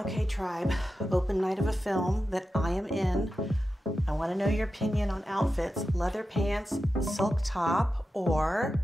Okay, tribe, open night of a film that I am in. I want to know your opinion on outfits leather pants, silk top, or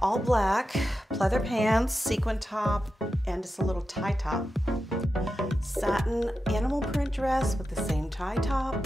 all black, pleather pants, sequin top, and just a little tie top. Satin animal print dress with the same tie top.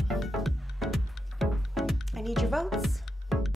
I need your votes.